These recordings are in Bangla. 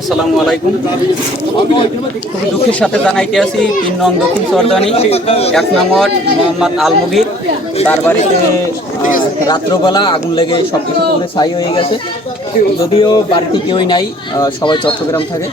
আসসালামু আলাইকুম। দুঃখের সাথে জানাইতে আছি তিন নং দক্ষিণ সর্দানি, এক নম্বর মোহাম্মদ আলমগীর। তার বাড়িতে রাত্রবেলা আগুন লেগে সব কিছু পুরো ছাই হয়ে গেছে। যদিও বাড়িতে কেউই নাই সবাই চট্টগ্রাম থাকে।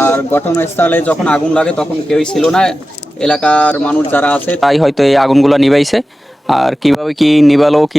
আর ঘটনাস্থলে যখন আগুন লাগে তখন কেউই ছিল না। এলাকার মানুষ যারা আছে, তাই হয়তো এই আগুনগুলো নিবাইছে আর কীভাবে কি নিবালো কি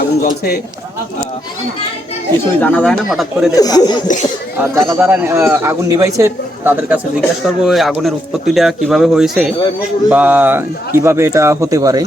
আগুন জ্বলছে কিছুই জানা যায় না হঠাৎ করে দেখে আর যারা যারা আগুন নিভাইছে তাদের কাছে জিজ্ঞাসা করব আগুনের উৎপত্তিটা কীভাবে হয়েছে বা কীভাবে এটা হতে পারে।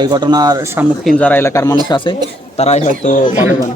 এই ঘটনার সম্মুখীন যারা এলাকার মানুষ আছে তারাই হয়তো ভালো জানে।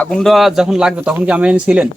আগুনটা যখন লাগবে তখন কি আমি ছিলেন?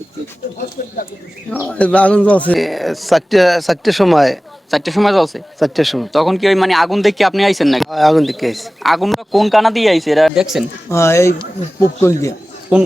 আগুন জ্বলছে। চারটে চারটের সময়। চারটের সময় চলছে চারটের সময়। তখন কি ওই মানে আগুন দেখে আপনি আইছেন নাকি? হ্যাঁ, আগুন দিকে আইছে। আগুনটা কোন কানা দিয়ে আইছে? এরা দেখছেন? হ্যাঁ এই পূব কোল দিয়া। কোন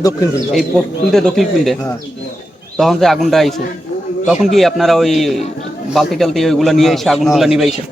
দক্ষিণ এই কুলতে দক্ষিণ কুলতে হ্যাঁ। তখন যে আগুনটা আইছে তখন কি আপনারা ওই বালতি টালতি ওইগুলো নিয়ে এসে আগুনগুলো নিবাইছে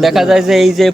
দেখা যায় যে এই যে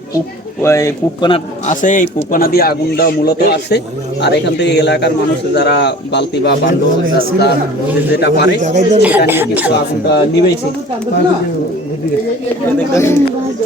পুকপানা আছে এই পুকপানা দিয়ে আগুনটা মূলত আছে। আর এখান থেকে এলাকার মানুষ যারা বালতি বা বান্ড যেটা পারে সেটা নিয়ে কিন্তু আগুনটা নিবেইছে।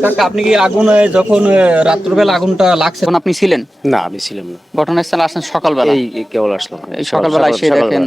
কাকা আপনি কি আগুন যখন রাত্রবেলা আগুনটা লাগছে তখন আপনি ছিলেন? না আমি ছিলাম না। ঘটনাস্থলে আসেন সকালবেলা? এই কেবল আসলাম। এই সকালবেলা এসে দেখেন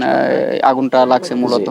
আগুনটা লাগছে মূলত।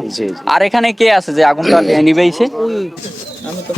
আর এখানে কে আছে যে আগুনটা নিবেইছে?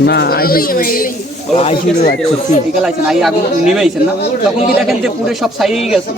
না বিকাল আইছেন, আই আগুন না? তখন কি দেখেন যে পুরো সব গেছে?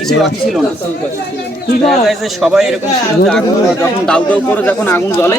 কিছু বাকি ছিল না। সবাই এরকম আগুন যখন দাউ দাউ করে যখন আগুন জ্বলে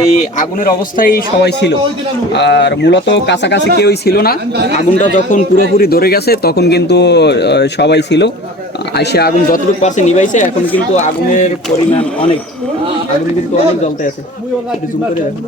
এই আগুনের অবস্থায় সবাই ছিল। আর মূলত কাছাকাছি কেউই ছিল না। আগুনটা যখন পুরোপুরি ধরে গেছে তখন কিন্তু সবাই ছিল। আইসে আগুন যতটুকু পারছে নিবাইছে এখন কিন্তু আগুনের পরিমাণ অনেক। আগুন কিন্তু অনেক জ্বলতে আছে zoom করে দেখুন।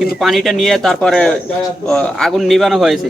কিন্তু পানিটা নিয়ে তারপরে আগুন নিবানো হয়েছে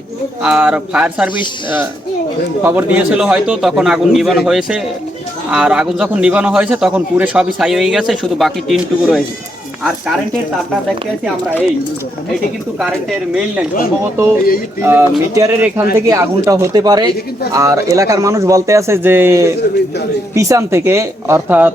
আর ফায়ার সার্ভিস খবর দিয়েছিল হয়তো তখন আগুন নিবানো হয়েছে আর আগুন যখন নিবানো হয়েছে তখন পুরে সবই ছাই হয়ে গেছে শুধু বাকি টিনটুকু রয়েছে। আর কারেন্টের তারটা দেখতে আছি আমরা এই। এটি কিন্তু কারেন্টের মেইন লাইন সম্ভবত মিটারের এখান থেকে আগুনটা হতে পারে। আর এলাকার মানুষ বলতে আছে যে, পিছন থেকে, অর্থাৎ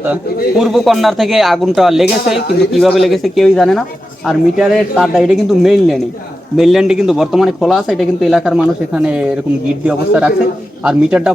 পূর্ব কন্যার থেকে আগুনটা লেগেছে, কিন্তু কীভাবে লেগেছে কেউই জানে না। আর মিটারের তারটা, এটা কিন্তু মেইন লাইনই মেইন লাইনটি কিন্তু বর্তমানে খোলা আছে, এটা কিন্তু এলাকার মানুষ এখানে এরকম গিট দিয়ে অবস্থা রাখছে। আর মিটারটা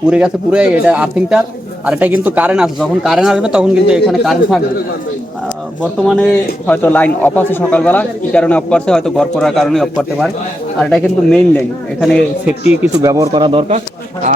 পুড়ে গেছে পুরো এটা আর্থিংটার আর এটা কিন্তু কারেন্ট আছে যখন কারেন্ট আসবে তখন কিন্তু এখানে কারেন্ট থাকবে। বর্তমানে হয়তো লাইন অফ আছে সকালবেলা কি কারণে অফ করছে হয়তো ঘর করার কারণে অফ করতে পারে। আর এটা কিন্তু মেইন লাইন এখানে সেফটি কিছু ব্যবহার করা দরকার।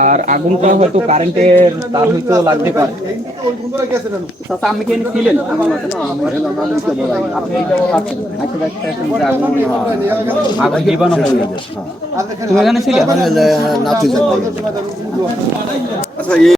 আর আগুনটা হয়তো কারেন্টের তার হয়তো লাগতে পারে। কি ছিলেন? আচ্ছা,